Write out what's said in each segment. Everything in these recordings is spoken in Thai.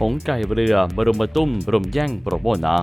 หงไก่เรือบรมตุ้มบรมแย่งบรมโมนะ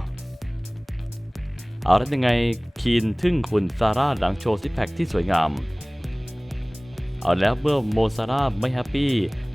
เอาแล้วยังไงคีนทึ่งคุณซาร่าหลังโชว์ซิแพคที่สวยงาม เอาแล้วเมื่อโมซาร่าไม่แฮปปี้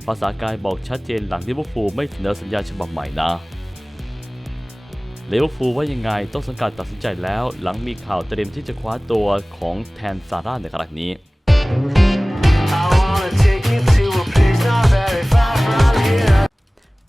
ภาษากายบอกชัดเจนหลังลิเวอร์พูลไม่เสนอสัญญาฉบับใหม่นะเลเวอร์พูลว่ายังไงต้องสังกัดตัดสินใจแล้ว หลังมีข่าวเตรียมที่จะคว้าตัวของแทนซาร่าในขณะนี้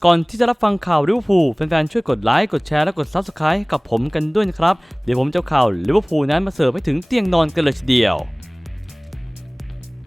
ก่อนที่จะรับฟังข่าวลิเวอร์พูลแฟนๆช่วยกดไลค์กดแชร์และกด Subscribe ให้กับผมกันด้วยนะครับ เดี๋ยวผมจะข่าวลิเวอร์พูลนั้นมาเสิร์ฟให้ถึงเตียงนอนกันเลยทีเดียว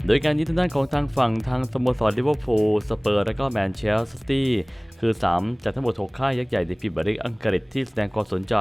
โดยการนี้ทางด้านของทางฝั่งทางสโมสรลิเวอร์พูลสเปอร์และก็แมนเชสเตอร์ซิตี้คือ 3 จากทั้งหมด 6 ค่ายยักษ์ใหญ่ในพรีเมียร์ลีกอังกฤษที่แสดงความสนใจ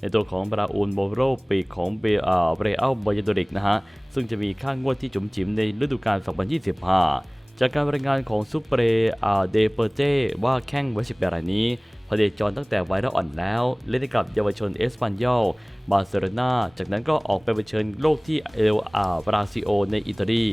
ในตัวของบราอูนโบโรปีกของเบอ่าเบรอัลบอยาโดริกนะฮะ ซึ่งจะมีค่างวดที่จุ๋มจิ๋มในฤดูกาล 2025 จากการรายงานของซูเปรอาเดเปอร์เจว่าแข้งวัย18รายนี้พเดจรตั้งแต่วัยละอ่อนแล้ว เล่นให้กับเยาวชนเอสปันยอลบาร์เซโลนาจากนั้นก็ออกไปเผชิญโลกที่เอลอาบราซิโอในอิตาลี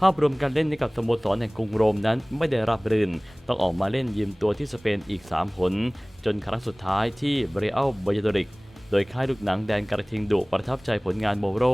ภาพรวมการเล่นในกับสโมสรแห่งกรุงโรมนั้นไม่ได้รับรื่น ต้องออกมาเล่นยืมตัวที่สเปนอีก 3 ผล จนครั้งสุดท้ายที่เบรอัลบอยาดริก โดยค่ายลูกหนังแดนกระทิงดุประทับใจผลงานโมโร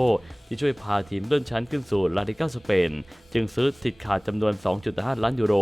ที่ช่วยพาทีมเลื่อนชั้นขึ้นสู่ลาลิก้าสเปน จึงซื้อสิทธิ์ขาดจำนวน 2.5 ล้านยูโร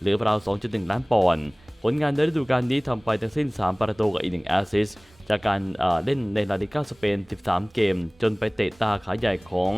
หรือราว 2.1 ล้านปอนด์ผลงานในฤดูกาลนี้ทำไปทั้งสิ้น 3 ประตูกับอีก1แอสซิสจากการเอ่อเล่นในลาลิก้าสเปน 13 เกม จนไปเตะตาขาใหญ่ของ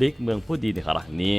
ลีกเมืองผู้ดีในครั้งนี้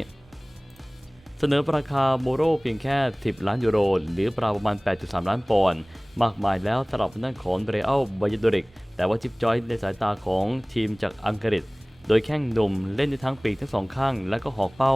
เสนอราคาโมโรเพียงแค่ 10 ล้านยูโร หรือประมาณ 8.3 ล้านปอนด์มากมายแล้วสำหรับทางด้านของเรอัลบายาโดริก แต่ว่าจิบจอยในสายตาของทีมจากอังกฤษ โดยแข้งหนุ่มเล่นได้ทั้งปีกทั้งสองข้าง และก็หอกเป้า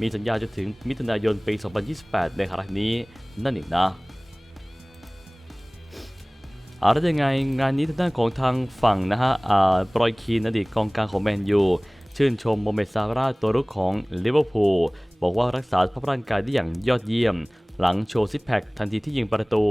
มีสัญญาจนถึงมิถุนายนปี 2028 ในครั้งนี้นั่นเองนะอาแล้วยังไงงานนี้ทางด้านของทางฝั่งนะฮะอ่าบรอยคีนอดีตกองกลางของแมนยูชื่นชมโมเมดซาร่าตัวรุกของลิเวอร์พูลบอกว่ารักษาสภาพร่างกายได้อย่างยอดเยี่ยม หลังโชว์ซิกแพคทันทีที่ยิงประตู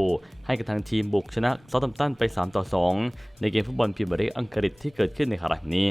ให้กับทางทีมบุกชนะซาตัมตันไป 3 ต่อ 2 ในเกมฟุตบอลพรีเมียร์ลีกอังกฤษที่เกิดขึ้นในครั้งนี้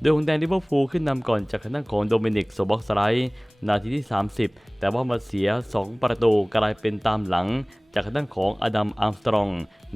โดยหงแดงลิเวอร์พูลขึ้นนำก่อนจากทางด้านของโดมินิกโซบ็อกสไลด์นาทีที่ 30 แต่ว่ามาเสีย 2 ประตูกลายเป็นตามหลัง จากทางด้านของอดัมอาร์มสตรอง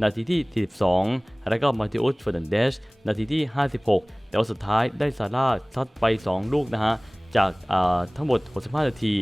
นาทีที่ 42 และก็มาติอุสเฟอร์นันเดสนาทีที่ 56 แต่ว่าสุดท้ายได้ซาร่าซัดไป 2 ลูกนะฮะจากอ่าทั้งหมด 65 นาที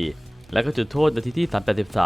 และก็จุดโทษนาทีที่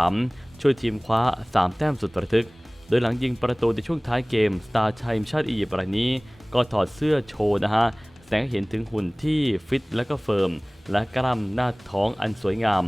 383 ช่วยทีมคว้า 3 แต้มสุดประทึก โดยหลังยิงประตูในช่วงท้ายเกม สตาร์ชายมชาติอียิปต์รายนี้ ก็ถอดเสื้อโชว์นะฮะ แสดงให้เห็นถึงหุ่นที่ฟิตและก็เฟิร์ม และกล้ามหน้าท้องอันสวยงาม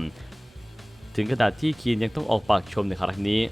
ถึงขนาดที่คีนยังต้องออกปากชมในครั้งนี้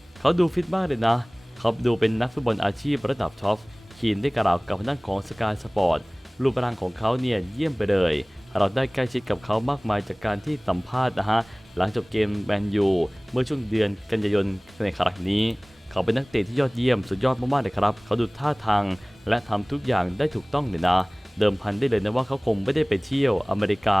เขาดูฟิตมากเลยนะเขาดูเป็นนักฟุตบอลอาชีพระดับท็อปคีนได้กล่าวกับทางด้านของสกายสปอร์ตรูปร่างของเขาเนี่ยเยี่ยมไปเลย เราได้ใกล้ชิดกับเขามากมายจากการที่สัมภาษณ์นะฮะหลังจบเกมแมนยูเมื่อช่วงเดือนกันยายนในครั้งนี้ เขาเป็นนักเตะที่ยอดเยี่ยมสุดยอดมากๆเลยครับ เขาดูท่าทาง และทำทุกอย่างได้ถูกต้องเลยนะ เดิมพันได้เลยนะว่าเขาคงไม่ได้ไปเที่ยวอเมริกา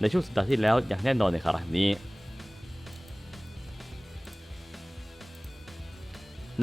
ในช่วงสัปดาห์ที่แล้วอย่างแน่นอนในครั้งนี้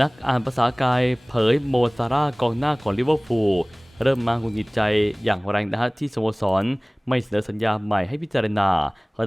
นักอ่านภาษากายเผยโมซาร่ากองหน้าของลิเวอร์พูล เริ่มมาหงุดหงิดใจอย่างแรงนะฮะที่สโมสร ไม่เสนอสัญญาใหม่ให้พิจารณา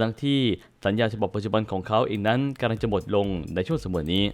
ทั้งที่สัญญาฉบับปัจจุบันของเขาเองนั้นกำลังจะหมดลงในช่วงสมอนี้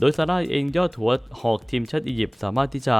โดยซาร่าเองยอดหัวหอกทีมชาติอียิปต์สามารถที่จะ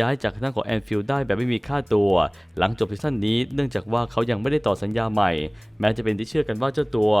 ย้ายจากทางด้านของแอนฟิลด์ได้แบบไม่มีค่าตัว หลังจบซีซั่นนี้เนื่องจากว่าเขายังไม่ได้ต่อสัญญาใหม่ แม้จะเป็นที่เชื่อกันว่าเจ้าตัว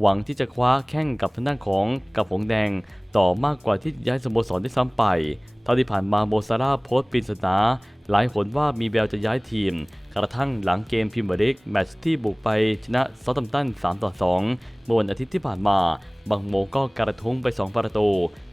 หวังที่จะคว้าแข่งกับทางด้านของกับหงแดงต่อมากกว่าที่ย้ายสโมสรได้ซ้ำไป เท่าที่ผ่านมาโมซาร่าโพสต์ปริศนาหลายหนว่ามีแววจะย้ายทีม กระทั่งหลังเกมพรีเมียร์ลีกแมตช์ที่บุกไปชนะซาตัมตัน3ต่อ2เมื่อวันอาทิตย์ที่ผ่านมา บังโมก็กระทุ้งไป 2 ประตู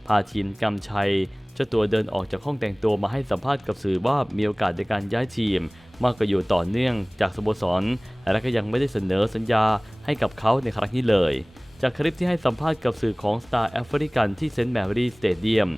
พาทีมกำชัยเจ้าตัวเดินออกจากห้องแต่งตัวมาให้สัมภาษณ์กับสื่อว่ามีโอกาสในการย้ายทีม มากกว่าอยู่ต่อเนื่องจากสโมสร และก็ยังไม่ได้เสนอสัญญาให้กับเขาในครั้งนี้เลย จากคลิปที่ให้สัมภาษณ์กับสื่อของ Star แอฟริกันที่เซนต์แมรี่สเตเดียม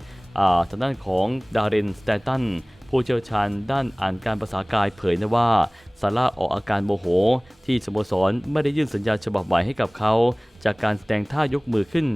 ทางด้านของดารินสแตตันผู้เชี่ยวชาญด้านอ่านการภาษากายเผยนะว่าซาร่าออกอาการโมโห ที่สโมสรไม่ได้ยื่นสัญญาฉบับใหม่ให้กับเขา จากการแสดงท่ายกมือขึ้น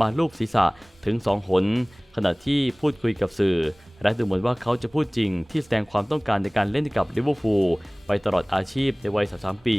มาลูบศีรษะถึง 2 หน ขณะที่พูดคุยกับสื่อ และดูเหมือนว่าเขาจะพูดจริงที่แสดงความต้องการในการเล่นกับลิเวอร์พูลไปตลอดอาชีพในวัย 33 ปี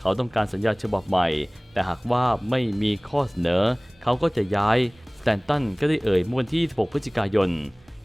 เขาต้องการสัญญาฉบับใหม่ แต่หากว่าไม่มีข้อเสนอ เขาก็จะย้าย สแตนตันก็ได้เอ่ยเมื่อวันที่ 16 พฤศจิกายน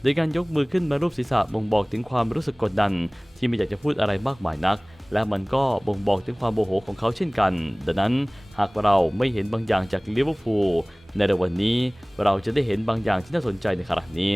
โดยการยกมือขึ้นมารูปศีรษะบ่งบอกถึงความรู้สึกกดดัน ที่ไม่อยากจะพูดอะไรมากมายนัก และมันก็บ่งบอกถึงความโมโหของเขาเช่นกัน ดังนั้นหากเราไม่เห็นบางอย่างจากลิเวอร์พูลในวันนี้เราจะได้เห็นบางอย่างที่น่าสนใจในขณะนี้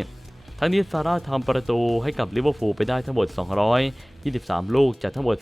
ทั้งนี้ซาร่าทำประตูให้กับลิเวอร์พูลไปได้ทั้งหมด 223 ลูกจากทั้งหมด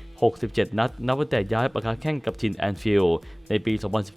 367 นัด นับตั้งแต่ย้ายประคาแข่งกับทีมแอนฟิลด์ในปี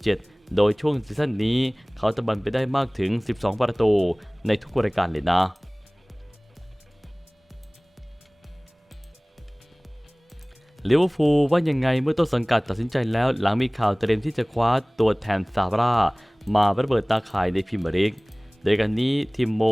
2017 โดยช่วงซีซั่นนี้ เขาตะบันไปได้มากถึง 12 ประตูในทุกรายการเลยนะลิเวอร์พูลว่ายังไงเมื่อต้นสังกัดตัดสินใจแล้ว หลังมีข่าวเตรียมที่จะคว้าตัวแทนซาร่ามาระเบิดตาข่ายในพรีเมียร์ลีก โดยกันนี้ทีมโม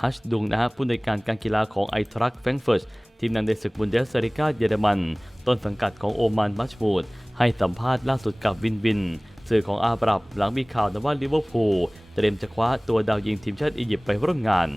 ฮัชดุงนะฮะผู้ในการการกีฬาของไอทรัคแฟรงเฟิร์ตทีมนำในศึกบุนเดสลิกาเยอรมัน ต้นสังกัดของโอมานมัชมูดให้สัมภาษณ์ล่าสุดกับวินวิน สื่อของอาหรับหลังมีข่าวนะว่าลิเวอร์พูลเตรียมจะคว้าตัวดาวยิงทีมชาติอียิปต์ไปร่วมงาน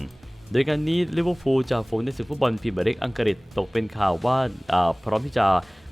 โดยการนี้ลิเวอร์พูลจากฝูงในศึกฟุตบอลพรีเมียร์ลีกอังกฤษตกเป็นข่าวว่าอ่าพร้อมที่จะ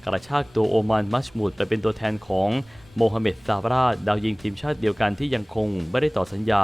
กระชากตัวโอมานมัชมูดไปเป็นตัวแทนของ โมฮัมเหม็ดซาบราดาวยิงทีมชาติเดียวกันที่ยังคงไม่ได้ต่อสัญญา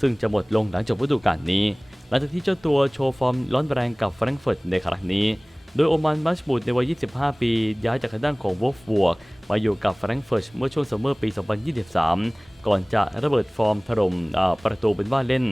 ซึ่งจะหมดลงหลังจบฤดูกาลนี้ หลังจากที่เจ้าตัวโชว์ฟอร์มร้อนแรงกับแฟรงก์เฟิร์ตในครั้งนี้ โดยโอมานมัชมูดในวัย 25 ปี ย้ายจากทางด้านของวอลฟบวกมาอยู่กับแฟรงก์เฟิร์ตเมื่อช่วงซัมเมอร์ปี 2023 ก่อนจะระเบิดฟอร์มถล่มประตูเป็นว่าเล่น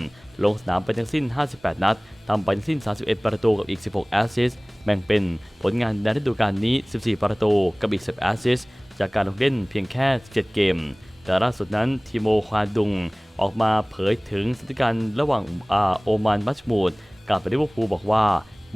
ลงสนามไปทั้งสิ้น 58 นัดทำไปทั้งสิ้น 31 ประตูกับอีก 16 แอสซิสแบ่งเป็นผลงานในฤดูกาลนี้ 14 ประตูกับอีก 10 แอสซิส จากการลงเล่นเพียงแค่ 7 เกม แต่ล่าสุดนั้นทีโมควาดุงออกมาเผยถึงสถานการณ์ระหว่างอาโอมานมัชมูดกับลิเวอร์พูลบอกว่า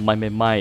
ไม่ไม่ไม่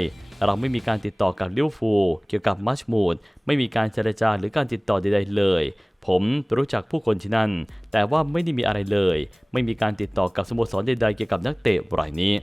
เราไม่มีการติดต่อกับลิเวอร์พูลเกี่ยวกับมัชมูดไม่มีการเจรจาหรือการติดต่อใดๆเลย ผมรู้จักผู้คนที่นั่น แต่ว่าไม่ได้มีอะไรเลย ไม่มีการติดต่อกับสโมสรใดๆเกี่ยวกับนักเตะรายนี้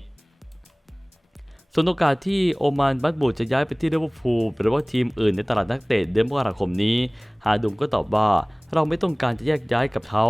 ส่วนโอกาสที่โอมานบัตบูดจะย้ายไปที่ลิเวอร์พูลหรือว่าทีมอื่นในตลาดนักเตะเดือนมกราคมนี้ ฮาดุงก็ตอบว่าเราไม่ต้องการจะแยกย้ายกับเขา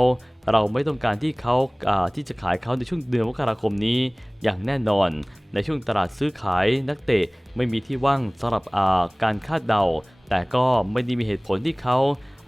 เราไม่ต้องการที่เขาาที่จะขายเขาในช่วงเดือนมกราคมนี้อย่างแน่นอน ในช่วงตลาดซื้อขายนักเตะไม่มีที่ว่างสำหรับาการคาดเดา แต่ก็ไม่ได้มีเหตุผลที่เขา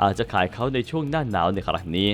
อาจจะขายเขาในช่วงหน้าหนาวในครั้งนี้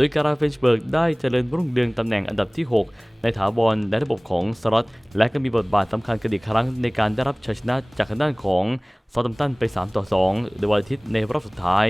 ดยการาเฟนชเบิร์กได้เจริญรุ่งเรืองตำแหน่งอันดับที่ 6 ในถาวรในระบบของสล็อตและก็มีบทบาทสำคัญกันอีกครั้งในการได้รับชัยชนะจากทางด้านของซอตัมตันไป 3 ต่อ 2 ในวันอาทิตย์ในรอบสุดท้าย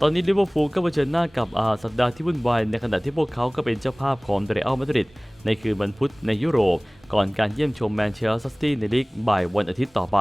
ตอนนี้ลิเวอร์พูลก็เผชิญหน้ากับอาสัปดาห์ที่วุ่นวายในขณะที่พวกเขาก็เป็นเจ้าภาพของเรอัลมาดริดในคืนวันพุธในยุโรป ก่อนการเยี่ยมชมแมนเชสเตอร์ซิตี้ในลีกบ่ายวันอาทิตย์ต่อไป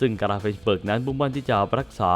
ซึ่งการาเฟนชเบิร์กนั้นมุ่งมั่นที่จะรักษา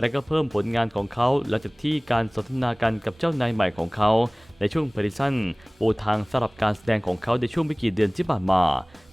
และก็เพิ่มผลงานของเขา หลังจากที่การสนทนากันกับเจ้านายใหม่ของเขา ในช่วงเพริซันปูทางสำหรับการแสดงของเขาในช่วงไม่กี่เดือนที่ผ่านมา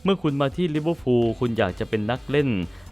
เมื่อคุณมาที่ลิเวอร์พูลคุณอยากจะเป็นนักเล่น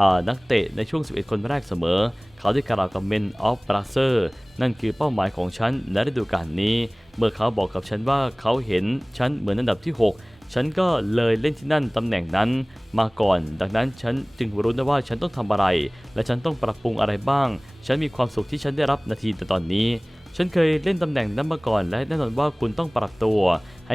อ่านักเตะในช่วง 11 คนแรกเสมอ เขาได้กล่าวกับ Men of b r a s s e r นั่นคือเป้าหมายของฉันในฤดูกาลนี้ เมื่อเขาบอกกับฉันว่าเขาเห็นฉันเหมือนอันดับที่ 6 ฉันก็เลยเล่นที่นั่นตำแหน่งนั้นมาก่อน ดังนั้นฉันจึงรู้นะว่าฉันต้องทำอะไร และฉันต้องปรับปรุงอะไรบ้าง ฉันมีความสุขที่ฉันได้รับนาทีแต่ตอนนี้ ฉันเคยเล่นตำแหน่งนั้นมาก่อน และแน่นอนว่าคุณต้องปรับตัว ให้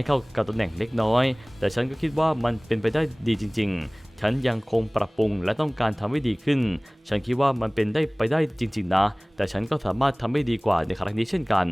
เข้ากับตำแหน่งเล็กน้อย แต่ฉันก็คิดว่ามันเป็นไปได้ดีจริง ๆ ฉันยังคงปรับปรุงและต้องการทำให้ดีขึ้น ฉันคิดว่ามันเป็นได้ไปได้จริง ๆ นะ แต่ฉันก็สามารถทำให้ดีกว่าในครั้งนี้เช่นกัน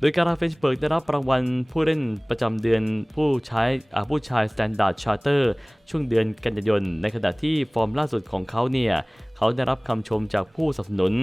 โดยการาเฟนชเบิร์กได้รับรางวัลผู้เล่นประจำเดือนผู้ใช้อาผู้ชาย Standard Charter ช่วงเดือนกันยายน ในขณะที่ฟอร์มล่าสุดของเขาเนี่ย เขาได้รับคำชมจากผู้สนับสนุน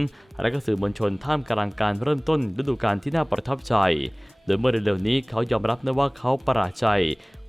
และก็สื่อมวลชนท่ามกลางการเริ่มต้นฤดูกาลที่น่าประทับใจ โดยเมื่อเร็วๆนี้เขายอมรับนะว่าเขาประหลาดใจ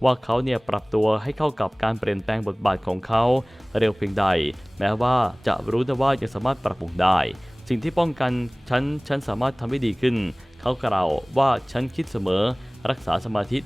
ว่าเขาเนี่ยปรับตัวให้เข้ากับการเปลี่ยนแปลงบทบาทของเขาเร็วเพียงใด แม้ว่าจะรู้นะว่ายังสามารถปรับปรุงได้ สิ่งที่ป้องกันฉันฉันสามารถทำให้ดีขึ้น เขากล่าวว่าฉันคิดเสมอ รักษาสมาธิ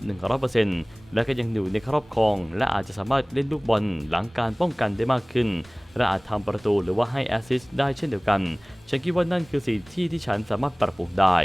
100%และก็ยังอยู่ในครอบครอง และอาจจะสามารถเล่นลูกบอลหลังการป้องกันได้มากขึ้นและอาจทำประตูหรือว่าให้แอสซิสต์ได้เช่นเดียวกัน ฉันคิดว่านั่นคือสิ่งที่ที่ฉันสามารถปรับปรุงได้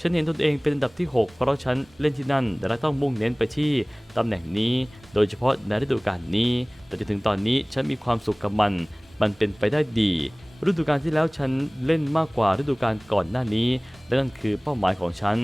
ฉันเห็นตนเองเป็นอันดับที่ 6 เพราะฉันเล่นที่นั่น และต้องมุ่งเน้นไปที่ตำแหน่งนี้ โดยเฉพาะในฤดูกาลนี้ แต่จนถึงตอนนี้ฉันมีความสุขกับมัน มันเป็นไปได้ดี ฤดูกาลที่แล้วฉันเล่นมากกว่าฤดูกาลก่อนหน้านี้และนั่นคือเป้าหมายของฉัน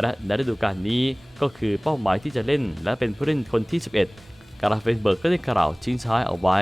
และในฤดูกาลนี้ก็คือเป้าหมายที่จะเล่น และเป็นผู้เล่นคนที่ 11 การาเฟนเบิร์กก็ได้กล่าวทิ้งท้ายเอาไว้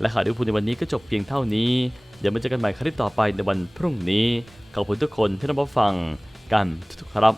และข่าวลิวพูในวันนี้ก็จบเพียงเท่านี้ เดี๋ยวมาเจอกันใหม่คลิปต่อไปในวันพรุ่งนี้ ขอบคุณทุกคนที่รับฟังกันทุกครับ